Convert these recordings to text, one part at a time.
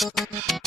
Thank you.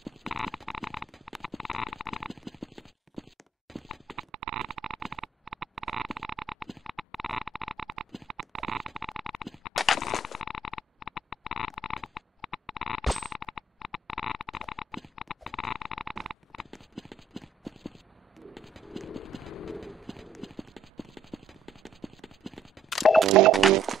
You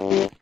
Thank you.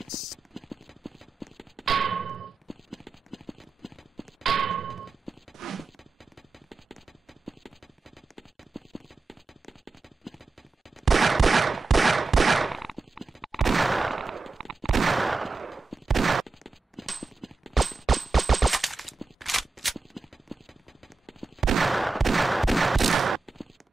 Thanks.